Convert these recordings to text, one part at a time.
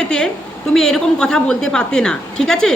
পেতে তুমি এরকম কথা বলতে পারতে না, ঠিক আছে?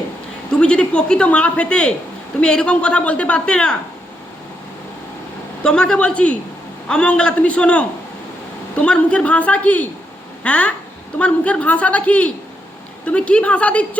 তুমি যদি প্রকৃত মা পেতে, তুমি এরকম কথা বলতে পারতে না। তোমাকে বলছি, অমঙ্গলা, তুমি শোনো, তোমার মুখের ভাষা কি? হ্যাঁ? তোমার মুখের ভাষাটা কি? তুমি কি ভাষা দিচ্ছ?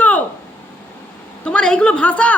তোমার এইগুলো ভাষা?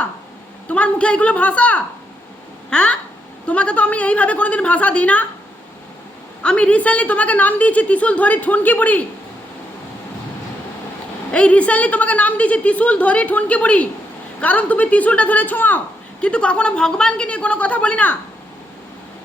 তোমার মুখে এইগুলো ভাষা? হ্যাঁ? তোমাকে তো আমি এইভাবে কোনোদিন ভাষা দিই না। আমি রিসেন্টলি তোমাকে নাম দিয়েছি, ত্রিশুল ধরি ঠুনকি বুড়ি এই রিসেন্টলি তোমাকে নাম দিয়েছি ত্রিশুল, ধরে ঠুনকি পড়ি কারণ তুমি ত্রিশুলটা ধরে ছোঁয়াও। কিন্তু কখনো ভগবানকে নিয়ে কোনো কথা বলি না।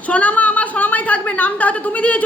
সোনামা, আমার সোনামাই থাকবে, নামটা হয়তো তুমি দিয়েছ।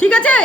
ঠিক আছে?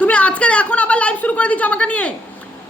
তুমি আজকের এখন আবার লাইভ শুরু করে দিচ্ছ আমাকে নিয়ে।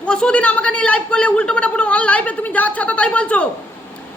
পরশুদিন আমাকে নিয়ে লাইভ করলে উল্টো পাটা পুরো অন লাইভে তুমি যা ছাতা তাই বলছো।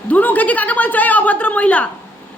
ধুনু খেকে কাকে বলছো? এই অভদ্র মহিলা।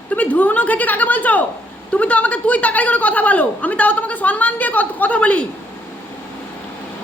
তুমি ধুনু খেকে কাকে বলছো? তুমি তো আমাকে তুই তাকাই করে কথা বলো। আমি তাও তোমাকে সম্মান দিয়ে কথা বলি।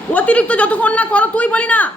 অতিরিক্ত যতক্ষণ না করো, তুই বলি না।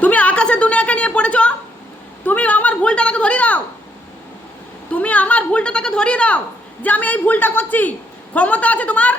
তুমি আকাশের দুনিয়াকে নিয়ে পড়েছ? তুমি আমার ভুলটা তাকে ধরিয়ে দাও। তুমি আমার ভুলটা তাকে ধরিয়ে দাও যে আমি এই ভুলটা করছি। ক্ষমতা আছে তোমার?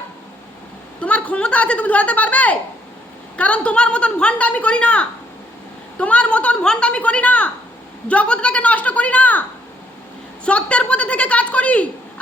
তোমার ক্ষমতা আছে, তুমি ধরাতে পারবে? কারণ তোমার মতন ভণ্ড আমি করি না। তোমার মতন ভণ্ড আমি করি না। জগৎটাকে নষ্ট করি না। সত্যের পথে থেকে কাজ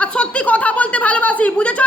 আর সত্যি কথা বলতে ভালোবাসি, বুঝেছ?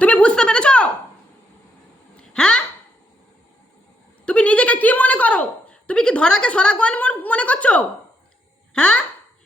তুমি বুঝতে পেরেছ? হ্যাঁ? তুমি নিজেকে কি মনে করো? তুমি কি ধরাকে সরাগোয়ান মনে করছ? হ্যাঁ?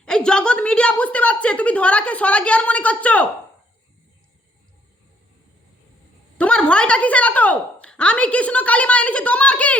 এই জগৎ মিডিয়া বুঝতে পারছে, তুমি ধরাকে সরাগিয়ার মনে করছ? তোমার ভয়টা কিসের এত? আমি কৃষ্ণ কালিমা এনেছি, তোমার কি?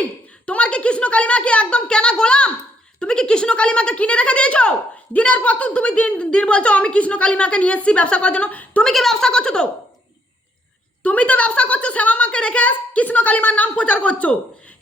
তোমার কি কৃষ্ণ কালিমা কি একদম কেনা গোলাম? তুমি কি কৃষ্ণ কালিমাকে কিনে রেখে দিয়েছ? দিনের পর তুমি দিন দিন বলছো, আমি কৃষ্ণ কালিমাকে নিয়ে এসেছি ব্যবসা করার জন্য। তুমি কি ব্যবসা করছ তো? তুমি তো ব্যবসা করছ, শ্যামা মাকে রেখে কৃষ্ণ কালিমার নাম প্রচার করছ।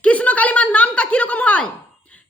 কৃষ্ণ কালিমার নামটা কীরকম হয়?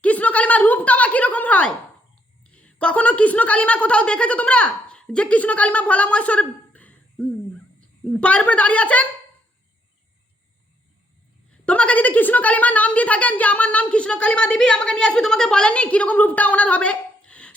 কৃষ্ণ কালিমার রূপটা বা কীরকম হয়? কখনো কৃষ্ণ কালিমা কোথাও দেখেছ তোমরা? যে কৃষ্ণ কালিমা ভোলা মহেশ্বর পায়ের দাঁড়িয়ে আছেন? তোমাকে যদি কৃষ্ণ কালিমা নাম দিয়ে থাকেন যে, আমার নাম কৃষ্ণ কালিমা দিবি, আমাকে নিয়ে আসবি, তোমাকে বলেননি কীরকম রূপটা ওনার হবে?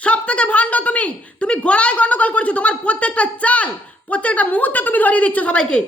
সব থেকে ভণ্ড তুমি। তুমি গোড়ায় গন্ডগোল করছ, তোমার প্রত্যেকটা চাল, প্রত্যেকটা মুহূর্তে তুমি ধরিয়ে দিচ্ছ সবাইকে।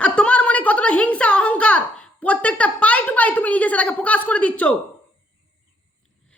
আর তোমার মনে কতটা হিংসা, অহংকার, প্রত্যেকটা পাই টু পাই তুমি নিজে সেটাকে প্রকাশ করে দিচ্ছ।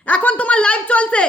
এখন তোমার লাইভ চলছে।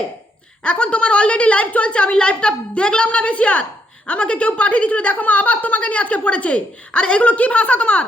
এখন তোমার অলরেডি লাইভ চলছে। আমি লাইভটা দেখলাম না বেশি আর। আমাকে কেউ পাঠিয়ে দিচ্ছিল দেখো মা আবার তোমাকে নিয়ে আজকে পড়েছে। আর এগুলো কি ভাষা তোমার?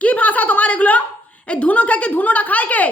কি ভাষা তোমার এগুলো? এই ধুনো থেকে ধুনোটা খায় কে?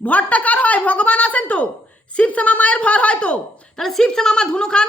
ভরটা কার হয়? ভগবান আছেন তো। শিবশ্যামা মায়ের ভর হয় তো। তাহলে শিবশ্যামা মা ধুনু খান।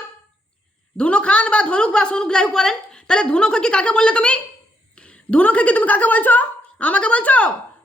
ধুনু খান বা ধরুক বা শুনুক, যাই করেন। তাহলে ধুনো খেকি কাকে বললে তুমি? ধুনো খেকি তুমি কাকে বলছো? আমাকে বলছো?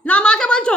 না, মাকে বলছো?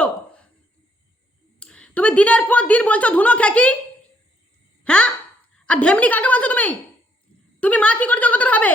তুমি দিনের পর দিন বলছো ধুনো খেকি হ্যাঁ? আর ঢেমনি কাকে বলছো তুমি? তুমি মা কি করে জগতের হবে?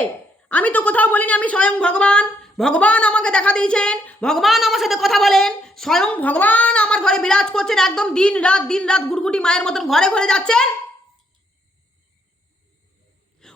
আমি তো কোথাও বলিনি, আমি স্বয়ং ভগবান। ভগবান আমাকে দেখা দিয়েছেন, ভগবান আমার সাথে কথা বলেন, স্বয়ং ভগবান আমার ঘরে বিরাজ করছেন, একদম দিন রাত দিন রাত গুড়গুটি মায়ের মতন ঘরে ঘরে যাচ্ছেন।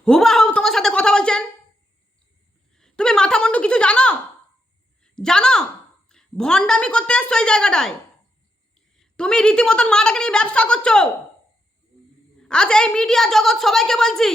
হুবাহু তোমার সাথে কথা বলছেন। তুমি মাথা মুন্ডু কিছু জানো? জানো? ভণ্ডামি করতে এসছো এই জায়গাটায়। তুমি রীতিমতন মাটাকে নিয়ে ব্যবসা করছ। আজ এই মিডিয়া জগৎ সবাইকে বলছি,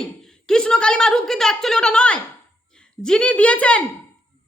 কৃষ্ণ কালিমা রূপ কিন্তু অ্যাকচুয়ালি ওটা নয়। যিনি দিয়েছেন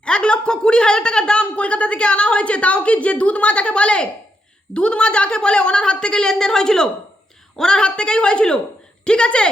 এক লক্ষ কুড়ি হাজার টাকার দাম কলকাতা থেকে আনা হয়েছে, তাও কি যে দুধ মা যাকে বলে? দুধ মা যাকে বলে, ওনার হাত থেকে লেনদেন হয়েছিল। ওনার হাত থেকেই হয়েছিল। ঠিক আছে?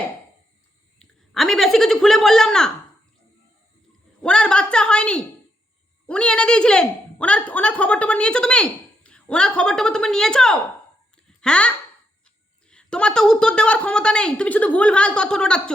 আমি বেশি কিছু খুলে বললাম না। ওনার বাচ্চা হয়নি। উনি এনে দিয়েছিলেন। ওনার ওনার খবর টবর নিয়েছো তুমি? ওনার খবর টবর তুমি নিয়েছো? হ্যাঁ? তোমার তো উত্তর দেওয়ার ক্ষমতা নেই। তুমি শুধু ভুল ভালো তথ্য রটাচ্ছ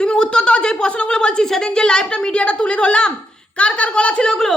তুমি উত্তর দাও যে প্রশ্নগুলো বলছি, সেদিন যে লাইভটা মিডিয়াটা তুলে ধরলাম কার কার গলা ছিল ওগুলো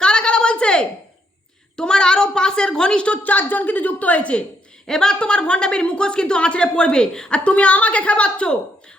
কারা কারা বলছে? তোমার আরও পাশের ঘনিষ্ঠ চারজন কিন্তু যুক্ত হয়েছে। এবার তোমার ভণ্ডামির মুখোশ কিন্তু আঁচড়ে পড়বে। আর তুমি আমাকে খেপাচ্ছ।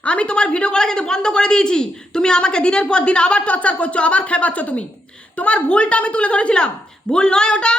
আমি তোমার ভিডিও করা কিন্তু বন্ধ করে দিয়েছি। তুমি আমাকে দিনের পর দিন আবার টর্চার করছ, আবার খেপাচ্ছ তুমি। তোমার ভুলটা আমি তুলে ধরেছিলাম। ভুল নয় ওটা।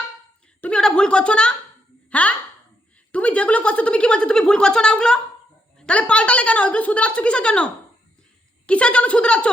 তুমি ওটা ভুল করছ না? হ্যাঁ? তুমি যেগুলো করছ, তুমি কি বলছো? তুমি ভুল করছ না ওগুলো? তাহলে পাল্টালে কেন? ওইগুলো শুধরাচ্ছ কিসের জন্য? কিসের জন্য শুধরাচ্ছ?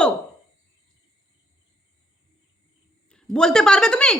বলতে পারবে তুমি?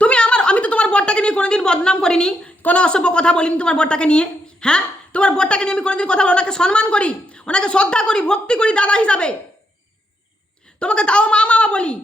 তুমি আমার, আমি তো তোমার বরটাকে নিয়ে কোনোদিন বদনাম করিনি, কোনো অসভ্য কথা বলিনি তোমার বরটাকে নিয়ে হ্যাঁ? তোমার বরটাকে নিয়ে আমি কোনোদিন কথা বলি, ওনাকে সম্মান করি, ওনাকে শ্রদ্ধা করি, ভক্তি করি দাদা হিসাবে। তোমাকে তাও মা মা বলি।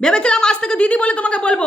ভেবেছিলাম আজ থেকে দিদি বলে তোমাকে বলব।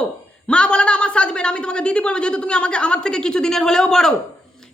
মা বলে না আমার সাজবে না আমি তোমাকে দিদি বলব, যেহেতু তুমি আমাকে, আমার থেকে কিছু দিনের হলেও বড়।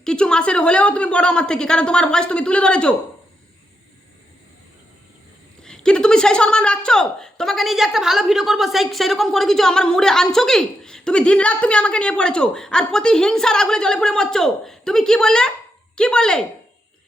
কিছু মাসের হলেও তুমি বড় আমার থেকে, কারণ তোমার বয়স তুমি তুলে ধরেছো। কিন্তু তুমি সেই সম্মান রাখছো? তোমাকে নিয়ে যে একটা ভালো ভিডিও করব, সেই সেই রকম করে কিছু আমার মুড়ে আনছো কি? তুমি দিনরাত তুমি আমাকে নিয়ে পড়েছো, আর প্রতি হিংসার আগুলে জলে পড়ে মরছো। তুমি কি বললে? কি বললে?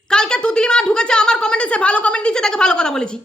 কালকে তুতলি মা ঢুকেছে আমার কমেন্টে সে ভালো কমেন্ট দিয়েছে, তাকে ভালো কথা বলেছি।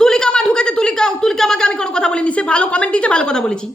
তুলিকা মা ঢুকেছে, তুলিকা তুলিকা আমাকে আমি কোনো কথা বলিনি, সে ভালো কমেন্ট দিয়েছে, ভালো কথা বলেছি।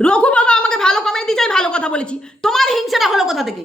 রঘু বাবা আমাকে ভালো কমেন্ট দিয়েছে ভালো কথা বলেছি। তোমার হিংসাটা হলো কোথা থেকে?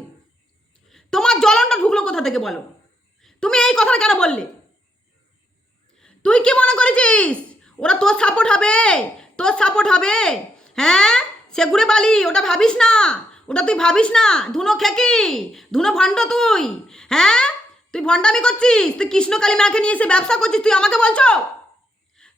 তোমার জ্বলনটা ঢুকলো কোথা থেকে বলো? তুমি এই কথাটা কেন বললে? তুই কি মনে করেছিস? ওরা তোর সাপোর্ট হবে, তোর সাপোর্ট হবে। হ্যাঁ? সে ঘুরে বালি, ওটা ভাবিস না। ওটা তুই ভাবিস না। ধুনো খেকি, ধুনো ভণ্ড তুই। হ্যাঁ? তুই ভণ্ডামি করছিস? তুই কৃষ্ণকালী মাকে নিয়ে এসে ব্যবসা করছিস, তুই আমাকে বলছো?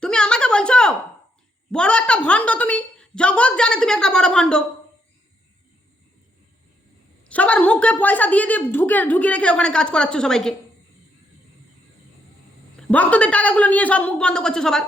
তুমি আমাকে বলছো? বড় একটা ভণ্ড তুমি। জগৎ জানে তুমি একটা বড় ভণ্ড। সবার মুখে পয়সা দিয়ে দিয়ে ঢুকে, ঢুকিয়ে রেখে ওখানে কাজ করাচ্ছ সবাইকে। ভক্তদের টাকাগুলো নিয়ে সব মুখ বন্ধ করছে সবার।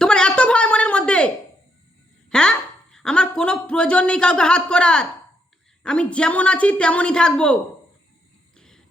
তোমার এত ভয় মনের মধ্যে? হ্যাঁ? আমার কোনো প্রয়োজন নেই কাউকে হাত করার। আমি যেমন আছি তেমনই থাকব।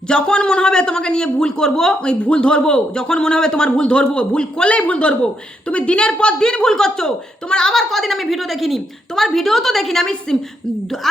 যখন মনে হবে তোমাকে নিয়ে ভুল করব, ওই ভুল ধরবো, যখন মনে হবে তোমার ভুল ধরবো, ভুল করলেই ভুল ধরবো, তুমি দিনের পর দিন ভুল করছ, তোমার আবার কদিন আমি ভিডিও দেখিনি, তোমার ভিডিও তো দেখিনি, আমি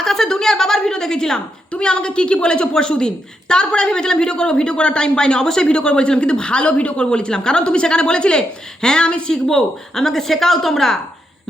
আকাশের দুনিয়ার বাবার ভিডিও দেখেছিলাম, তুমি আমাকে কি কি বলেছ পরশু দিন, তারপরে আমি ভেবেছিলাম ভিডিও করব ভিডিও করার টাইম পাইনি, অবশ্যই ভিডিও করব বলেছিলাম, কিন্তু ভালো ভিডিও করব বলেছিলাম, কারণ তুমি সেখানে বলেছিলে হ্যাঁ আমি শিখব, আমাকে শেখাও তোমরা,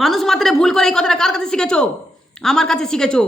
মানুষ মাত্রে ভুল করে এই কথাটা কার কাছে শিখেছো? আমার কাছে শিখেছো।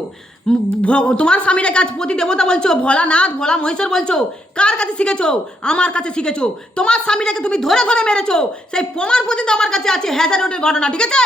তোমার স্বামীরা কাছে প্রতি দেবতা বলছো, ভোলানাথ, ভোলা মহেশ্বর বলছো, কার কাছে শিখেছো? আমার কাছে শিখেছো। তোমার স্বামীটাকে তুমি ধরে ধরে মেরেছো। সেই প্রমাণ পর্যন্ত আমার কাছে আছে হ্যাঁ রোডের ঘটনা, ঠিক আছে?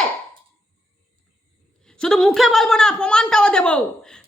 শুধু মুখে বলব না, প্রমাণটাও দেবো।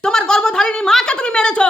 তোমার গর্ভধারিণী মাকে তুমি মেরেছো।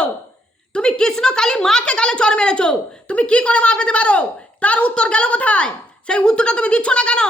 তুমি কৃষ্ণ কালী মাকে গালে চড় মেরেছো। তুমি কি করে মা পেতে পারো? তার উত্তর গেল কোথায়? সেই উত্তরটা তুমি দিচ্ছ না কেন?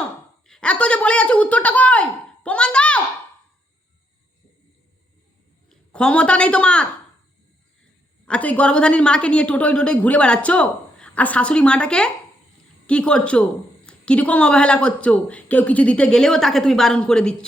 এত যে বলে যাচ্ছে, উত্তরটা কই? প্রমাণ দাও! ক্ষমতা নেই তোমার। আর তুই গর্ভধানীর মাকে নিয়ে টোটোয় টোটোয় ঘুরে বেড়াচ্ছ? আর শাশুড়ি মাটাকে কি করছ? কীরকম অবহেলা করছ? কেউ কিছু দিতে গেলেও তাকে তুমি বারণ করে দিচ্ছ।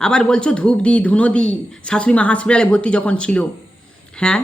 আবার বলছো ধূপ দি ধুনো দি শাশুড়ি মা হসপিটালে ভর্তি যখন ছিল। হ্যাঁ?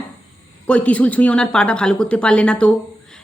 কই ত্রিশুল ছুঁয়ে ওনার পাটা ভালো করতে পারলে না তো?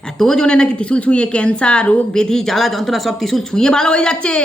এত জনে নাকি ত্রিশুল ছুঁয়ে ক্যান্সার, রোগ বেধি জ্বালা, যন্ত্রণা সব ত্রিশুল ছুঁয়ে ভালো হয়ে যাচ্ছে।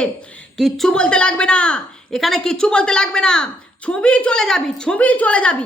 কিচ্ছু বলতে লাগবে না। এখানে কিচ্ছু বলতে লাগবে না। ছবি চলে যাবি ছবি চলে যাবি।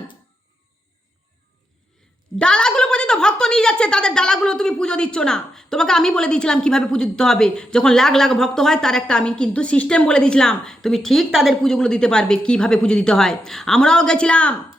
ডালাগুলো পর্যন্ত ভক্ত নিয়ে যাচ্ছে, তাদের ডালাগুলো তুমি পুজো দিচ্ছ না। তোমাকে আমি বলে দিয়েছিলাম কীভাবে পুজো দিতে হবে। যখন লাখ লাখ ভক্ত হয়, তার একটা আমি কিন্তু সিস্টেম বলে দিয়েছিলাম। তুমি ঠিক তাদের পুজোগুলো দিতে পারবে, কীভাবে পুজো দিতে হয়। আমরাও গেছিলাম।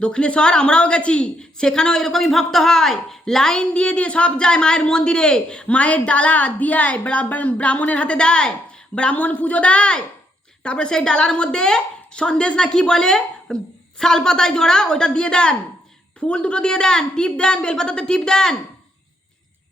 দক্ষিণেশ্বর, আমরাও গেছি। সেখানেও এরকমই ভক্ত হয়। লাইন দিয়ে দিয়ে সব যায় মায়ের মন্দিরে। মায়ের ডালা দিয়ায় ব্রা- ব্রা- ব্রাহ্মণের হাতে দেয়। ব্রাহ্মণ পুজো দেয়। তারপরে সেই ডালার মধ্যে সন্দেশ না কি বলে? শালপাতায় জোড়া, ওইটা দিয়ে দেন। ফুল দুটো দিয়ে দেন, টিপ দেন, বেলপাতাতে টিপ দেন।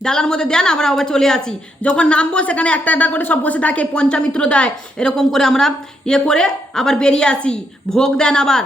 ডালার মধ্যে দেন, আমরা আবার চলে আসি। যখন নামবো, সেখানে একটা একটা করে সব বসে থাকে, পঞ্চামিত্র দেয়। এরকম করে আমরা ইয়ে করে আবার বেরিয়ে আসি। ভোগ দেন আবার।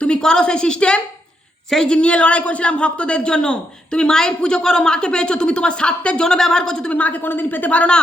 তুমি করো সেই সিস্টেম সেই যে নিয়ে লড়াই করেছিলাম ভক্তদের জন্য। তুমি মায়ের পুজো করো, মাকে পেয়েছ। তুমি তোমার স্বার্থের জন্য ব্যবহার করছ। তুমি মাকে কোনোদিন পেতে পারো না।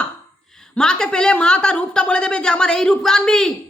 মাকে পেলে মা তার রূপটা বলে দেবে যে, আমার এই রূপ আনবি।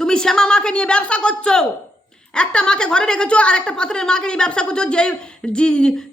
তুমি শ্যামা মাকে নিয়ে ব্যবসা করছ। একটা মাকে ঘরে রেখেছো আর একটা পাথরের মাকে নিয়ে ব্যবসা করছ, যে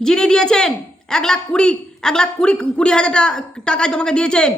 যিনি দিয়েছেন, এক লাখ কুড়ি, এক লাখ কুড়ি কুড়ি হাজার টাকায় তোমাকে দিয়েছেন।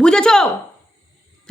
বুঝেছ?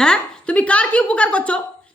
হ্যাঁ? তুমি কার কি উপকার করছ?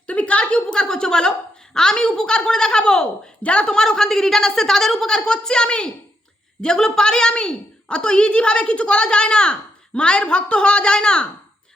তুমি কার কি উপকার করছ বলো? আমি উপকার করে দেখাবো। যারা তোমার ওখান থেকে রিটার্ন আসছে, তাদের উপকার করছি আমি। যেগুলো পারি আমি, অত ইজিভাবে কিছু করা যায় না। মায়ের ভক্ত হওয়া যায় না।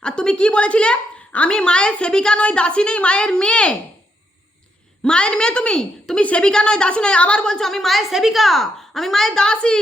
আর তুমি কি বলেছিলে? আমি মায়ের সেবিকা নই, দাসী নেই, মায়ের মেয়ে। মায়ের মেয়ে তুমি? তুমি সেবিকা নয় দাসী নয় আবার বলছো, আমি মায়ের সেবিকা, আমি মায়ের দাসী।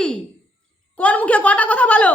কোন মুখে কটা কথা বলো?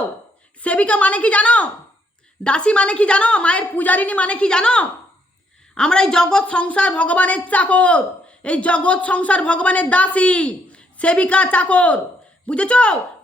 সেবিকা মানে কি জানো? দাসী মানে কি জানো? মায়ের পূজারিনী মানে কি জানো? আমরা এই জগৎ সংসার ভগবানের চাকর। এই জগৎ সংসার ভগবানের দাসী। সেবিকা চাকর। বুঝেছ?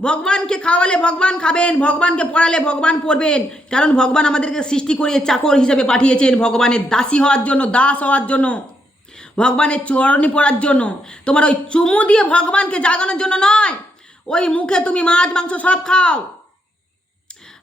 ভগবানকে খাওয়ালে ভগবান খাবেন, ভগবানকে পড়ালে ভগবান পড়বেন। কারণ ভগবান আমাদেরকে সৃষ্টি করে চাকর হিসেবে পাঠিয়েছেন ভগবানের দাসী হওয়ার জন্য, দাস হওয়ার জন্য, ভগবানের চরণে পড়ার জন্য। তোমার ওই চুমু দিয়ে ভগবানকে জাগানোর জন্য নয়। ওই মুখে তুমি মাছ, মাংস সব খাও।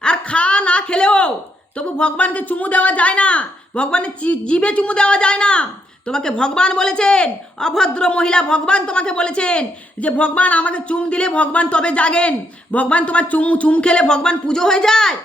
আর খা, না খেলেও তবু ভগবানকে চুমু দেওয়া যায় না। ভগবানের জিভে চুমু দেওয়া যায় না। তোমাকে ভগবান বলেছেন। অভদ্র মহিলা ভগবান তোমাকে বলেছেন যে, ভগবান আমাকে চুম দিলে ভগবান তবে জাগেন। ভগবান তোমার চুম চুম খেলে ভগবান পুজো হয়ে যায়।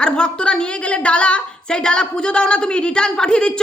আর ভক্তরা নিয়ে গেলে ডালা, সেই ডালা পুজো দাও না, তুমি রিটার্ন পাঠিয়ে দিচ্ছ।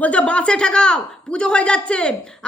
বলছো, বাঁশে ঠেকাও, পুজো হয়ে যাচ্ছে।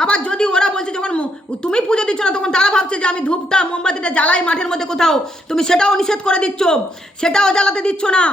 আবার যদি ওরা বলছে যখন তুমি পুজো দিচ্ছ না, তখন তারা ভাবছে যে, আমি ধূপটা, মোমবাতিটা জ্বালাই মাঠের মধ্যে কোথাও। তুমি সেটাও নিষেধ করে দিচ্ছ। সেটাও জ্বালাতে দিচ্ছ না।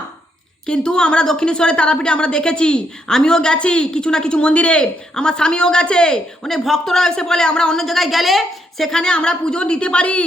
কিন্তু আমরা দক্ষিণেশ্বরের তারাপীঠে আমরা দেখেছি, আমিও গেছি কিছু না কিছু মন্দিরে, আমার স্বামীও গেছে। অনেক ভক্তরা এসে বলে, আমরা অন্য জায়গায় গেলে সেখানে আমরা পুজো দিতে পারি।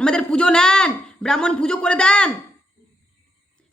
আমাদের পুজো নেন, ব্রাহ্মণ পুজো করে দেন।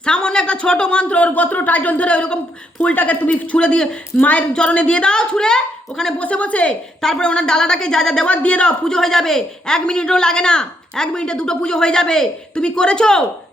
সামান্য একটা ছোট মন্ত্র, ওর গোত্র টাইটল ধরে ওইরকম ফুলটাকে তুমি ছুঁড়ে দিয়ে, মায়ের চরণে দিয়ে দাও ছুঁড়ে, ওখানে বসে বসে। তারপরে ওনার ডালাটাকে যা যা দেওয়ার দিয়ে দাও, পুজো হয়ে যাবে। এক মিনিটও লাগে না, এক মিনিটে দুটো পুজো হয়ে যাবে। তুমি করেছ?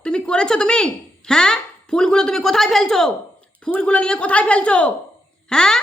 তুমি করেছ তুমি? হ্যাঁ? ফুলগুলো তুমি কোথায় ফেলছো? ফুলগুলো নিয়ে কোথায় ফেলছো? হ্যাঁ?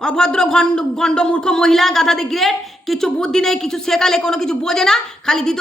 অভদ্র গণ্ড গণ্ড মূর্খ মহিলা গাধাদি গ্রেট কিছু বুদ্ধি নেই, কিছু শেখালে কোনো কিছু বোঝে না। খালি দিত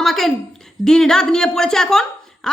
আমাকে দিন রাত নিয়ে পড়েছে এখন।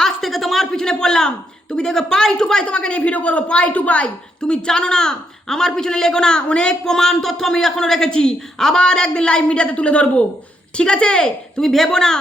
আজ থেকে তোমার পিছনে পড়লাম। তুমি দেখবে পাই টু পাই তোমাকে নিয়ে ভিডিও করব, পাই টু পাই। তুমি জানো না, আমার পিছনে লেগো না, অনেক প্রমাণ তথ্য আমি এখনও রেখেছি। আবার একদিন লাইভ মিডিয়াতে তুলে ধরবো। ঠিক আছে? তুমি ভেবো না।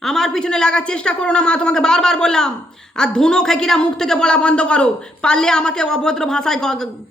আমার পিছনে লাগার চেষ্টা করো না, মা, তোমাকে বারবার বললাম। আর ধুনো খেকিরা মুখ থেকে বলা বন্ধ করো। পারলে আমাকে অভদ্র ভাষায়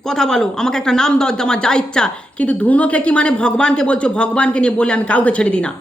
কথা বলো। আমাকে একটা নাম দাও, আমার যা ইচ্ছা। কিন্তু ধুনো খেকি মানে ভগবানকে বলছো, ভগবানকে নিয়ে বলে আমি কাউকে ছেড়ে দিই না।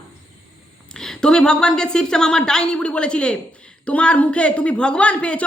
তুমি ভগবানকে শিব শ্যামা আমার ডাইনি বুড়ি বলেছিলে। তোমার মুখে তুমি ভগবান পেয়েছ।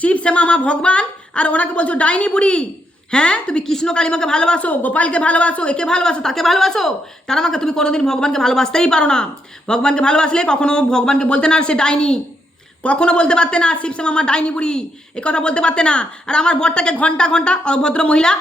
শিব শ্যামা আমার ভগবান, আর ওনাকে বলছো ডাইনি বুড়ি। হ্যাঁ তুমি কৃষ্ণ কালিমাকে ভালোবাসো, গোপালকে ভালোবাসো, একে ভালোবাসো, তাকে ভালোবাসো? তার আমাকে তুমি কোনোদিন ভগবানকে ভালোবাসতেই পারো না। ভগবানকে ভালোবাসলে কখনো ভগবানকে বলতে না সে ডাইনি। কখনো বলতে পারতে না, শিব শ্যামা আমার ডাইনি বুড়ি। এ কথা বলতে পারতে না। আর আমার বরটাকে ঘণ্টা ঘণ্টা, অভদ্র মহিলা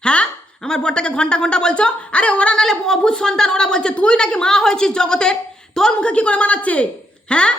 হ্যাঁ? আমার বরটাকে ঘণ্টা ঘণ্টা বলছো? আরে ওরা নালে অভূত সন্তান, ওরা বলছে, তুই নাকি মা হয়েছিস জগতের তোর মুখে কি করে মানাচ্ছে? হ্যাঁ?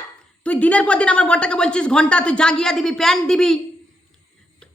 তুই দিনের পর দিন আমার বরটাকে বলছিস, ঘণ্টা, তুই জাগিয়া দিবি, প্যান্ট দিবি।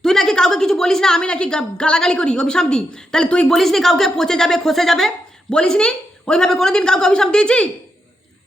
তুই নাকি কাউকে কিছু বলিস না, আমি নাকি গালাগালি করি, অভিশাপ দিই। তাহলে তুই বলিস নি কাউকে, পচে যাবে, খসে যাবে? বলিস নি ওইভাবে কোনোদিন কাউকে অভিশাপ দিয়েছি?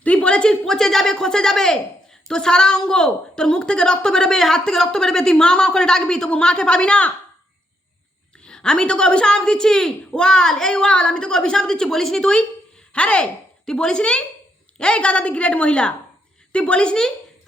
তুই বলেছিস পচে যাবে, খসে যাবে। তোর সারা অঙ্গ, তোর মুখ থেকে রক্ত বেরোবে, হাত থেকে রক্ত বেরোবে, তুই মা মা করে ডাকবি, তবু মাকে পাবি না। আমি তোকে অভিশাপ দিচ্ছি, ওয়াল, এই ওয়াল, আমি তোকে অভিশাপ দিচ্ছি, বলিসনি তুই? হ্যাঁ রে, তুই বলিসনি? এই গাদাদি গ্রেট মহিলা। তুই বলিসনি?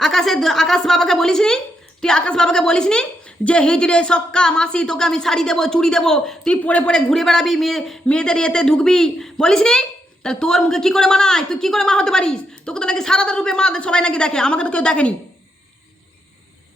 আকাশে, আকাশ বাবাকে বলিসনি? তুই আকাশ বাবাকে বলিসনি? যে হিজড়ে সক্কা মাসি, তোকে আমি শাড়ি দেবো, চুড়ি দেবো। তুই পরে পরে ঘুরে বেড়াবি, মেয়ে, মেয়েদের এতে ঢুকবি। বলিসনি তাহলে তোর মুখে কী করে মানায়? তুই কী করে মা হতে পারিস? তোকে তো নাকি সারাদা রূপে মা সবাই নাকি দেখে। আমাকে তো কেউ দেখেনি।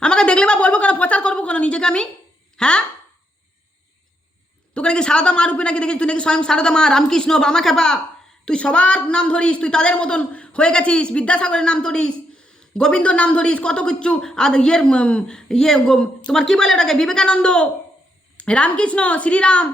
আমাকে দেখলে বা বলব কেন? প্রচার করব কেন নিজেকে আমি? হ্যাঁ? তোকে নাকি সারদা মা রূপে নাকি দেখেছিস তুই নাকি স্বয়ং সারদা মা রামকৃষ্ণ, বামা খেপা তুই সবার নাম ধরিস, তুই তাদের মতন হয়ে গেছিস, বিদ্যাসাগরের নাম ধরিস। গোবিন্দর নাম ধরিস, কত কিচ্ছু। আর ইয়ের ইয়ে তোমার কি বলে ওটাকে? বিবেকানন্দ। রামকৃষ্ণ, শ্রীরাম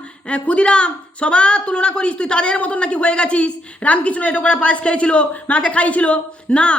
ক্ষুদিরাম, সবার তুলনা করিস, তুই তাদের মতন নাকি হয়ে গেছিস। রামকৃষ্ণ এটো করে পায়েস খেয়েছিল, মাকে খাইছিল না,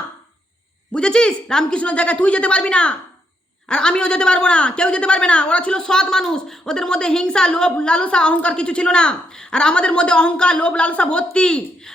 বুঝেছিস? রামকৃষ্ণর জায়গায় তুই যেতে পারবি না। আর আমিও যেতে পারব না, কেউ যেতে পারবে না। ওরা ছিল সৎ মানুষ, ওদের মধ্যে হিংসা, লোভ, লালসা, অহংকার কিছু ছিল না। আর আমাদের মধ্যে অহংকার, লোভ, লালসা, ভর্তি।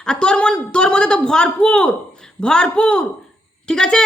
আর তোর মন, তোর মধ্যে তো ভরপুর ভরপুর। ঠিক আছে?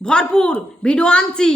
ভরপুর ভিডিও আনছি।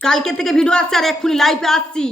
কালকে থেকে ভিডিও আসছে আর এক্ষুনি লাইভে আসছি।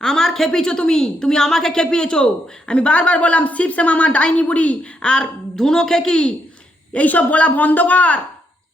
আমার খেপিয়েছো তুমি তুমি আমাকে খেপিয়েছো। আমি বারবার বললাম, শিব শ্যামা আমার ডাইনি বুড়ি, আর ধুনো খেকি। এইসব বলা বন্ধ কর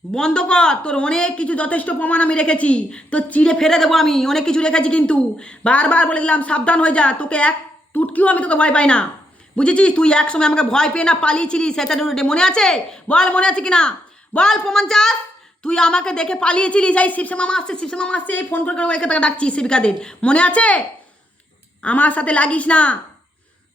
বন্ধ কর। তোর অনেক কিছু যথেষ্ট প্রমাণ আমি রেখেছি। তো চিড়ে ফেলে দেবো আমি, অনেক কিছু রেখেছি কিন্তু। বারবার বলে দিলাম, সাবধান হয়ে যা, তোকে এক টুটকিও আমি তোকে ভয় পাই না। বুঝেছিস? তুই এক সময় আমাকে ভয় পেয়ে না পালিয়েছিলি সেটা মনে আছে? বল মনে আছে কিনা? বল প্রমাণ চাস। তুই আমাকে দেখে পালিয়েছিলি, যাই শিবসে মামা আসছে শিবসে মামা আসছে, এই ফোন করে করে ওকে তাকে ডাকছি শিবিকাদের মনে আছে? আমার সাথে লাগিস না।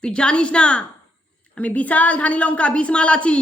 তুই জানিস না, আমি বিশাল ধানি লঙ্কা বিষ মাল আছি।